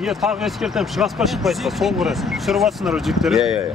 сізге тағы ескертемін шығаспа шықпайсызға соңғы рет түсіріп жатсыңдар ол жігіттер иә иә иә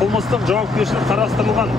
қылмыстық жауапкершілік қарастырылған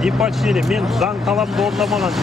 непочтение мен заң талабын орындамаған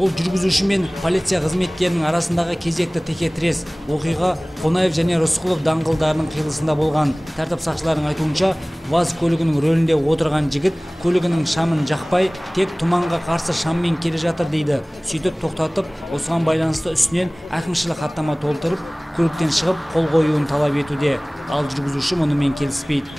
бұл жүргізуші мен полиция қызметкерінің арасындағы кезекті текетірес оқиға қонаев және рысқұлов даңғылдарының қиылысында болған. Тәртіп сақшыларының айтуынша ваз көлігінің рөлінде отырған жігіт көлігінің шамын жақпай тек тұманға қарсы шаммен келе жатыр дейді. Сөйтіп тоқтатып осыған байланысты үстінен әкімшілік хаттама толтырып көліктен шығып қол қоюын талап етуде. Ал жүргізуші мұнымен келіспейді.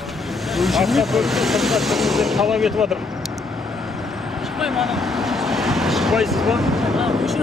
Талап етіп жатырмын шықпаймын шықпайсыз ба?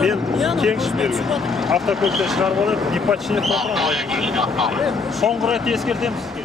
Мен жатырмын. автокөліктен шығарып алып непочтение толтырған соңғы рет ескертемін сізге.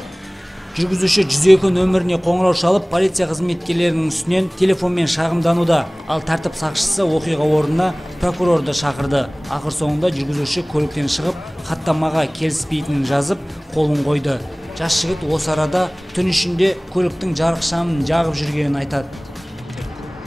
Жүргізуші 102 нөміріне қоңырау шалып полиция қызметкерлерінің үстінен телефонмен шағымдануда. Ал тәртіп сақшысы оқиға орнына прокурорды шақырды. Ақыр соңында жүргізуші көліктен шығып хаттамаға келіспейтінін жазып қолын қойды. Жас жігіт осы арада түн ішінде көліктің жарық шамын жағып жүргенін айтады.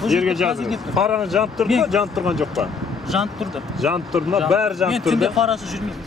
Жерге жазыңыз фараны жанып тұрды ма жанып тұрған жоқ па жанып тұрды жанып тұрды ма бәрі мен жанып түнде тұрды парасы жүрмеймін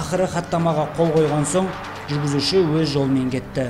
ақыры хаттамаға қол қойған соң жүргізуші өз жолымен кетті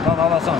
Lan alasan.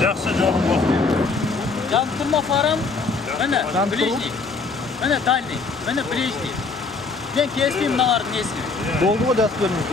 Жақсы жолың болсын. жанып тұр ма фарам міне ближний міне дальний міне ближний мен келіспеймін мыналардың несіне Болды ғой жазып беріңіз.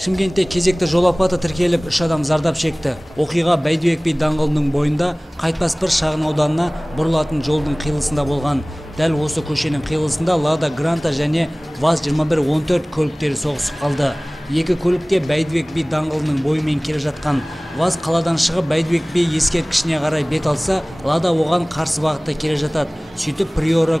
шымкентте кезекті жол апаты тіркеліп үш адам зардап шекті. Оқиға бәйдібек би даңғылының бойында қайтпас бір шағын ауданына бұрылатын жолдың қиылысында болған. Дәл осы көшенің қиылысында лада гранта және ваз 2114 көліктері соғысып қалды. Екі көлік те бәйдібек би даңғылының бойымен келе жатқан. Ваз қаладан шығып бәйдібек би ескерткішіне қарай бет алса лада оған қарсы бағытта келе жатады. Сөйтіп приора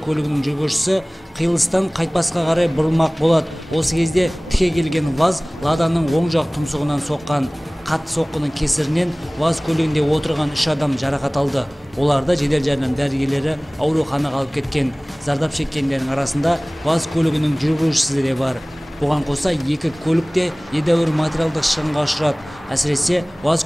көлігінің жүргізушісі қиылыстан қайтпасқа қарай бұрылмақ болады. Осы кезде тіке келген ваз ладаның оң жақ тұмсығынан соққан. Қатты соққының кесірінен ваз көлігінде отырған үш адам жарақат алды. Оларды жедел жәрдем дәрігерлері ауруханаға алып кеткен. Зардап шеккендердің арасында ваз көлігінің жүргізушісі де бар. Бұған қоса екі көлік те едәуір материалдық шығынға ұшырады әсіресе ваз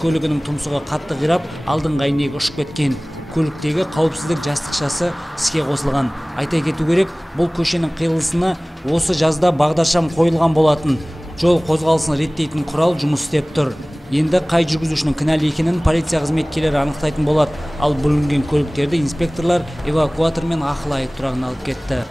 көлігінің тұмсығы қатты қирап алдыңғы әйнегі ұшып кеткен. Көліктегі қауіпсіздік жастықшасы іске қосылған. Айта кету керек бұл көшенің қиылысына осы жазда бағдаршам қойылған болатын. Жол қозғалысын реттейтін құрал жұмыс істеп тұр. Енді қай жүргізушінің кінәлі екенін полиция қызметкерлері анықтайтын болады. Ал бүлінген көліктерді инспекторлар эвакуатормен ақыл айып тұрағына алып кетті.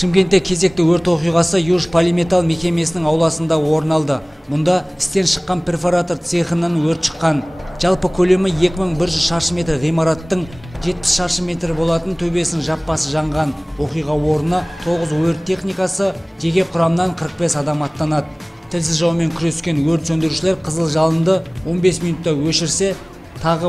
Шымкентте кезекті өрт оқиғасы юж полиметалл мекемесінің ауласында орын алды. Мұнда істен шыққан перфоратор цехынан өрт шыққан. Жалпы көлемі 2100 шаршы метр ғимараттың 70 шаршы метр болатын төбесінің жаппасы жанған. Оқиға орнына 9 өрт техникасы жеке құрамнан 45 адам аттанады. Тілсіз жаумен күрескен өрт сөндірушілер қызыл жалынды 15 минутта өшірсе тағы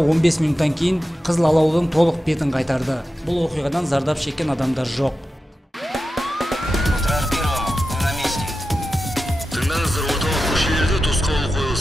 15 минуттан кейін қызыл алаудың толық бетін қайтарды. Бұл оқиғадан зардап шеккен адамдар жоқ.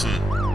person